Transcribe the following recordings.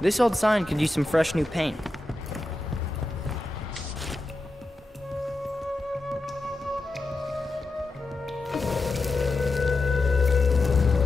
This old sign could use some fresh new paint.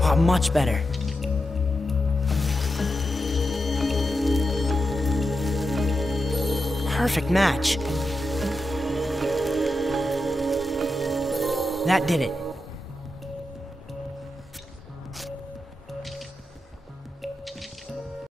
Oh, much better. Perfect match. That did it.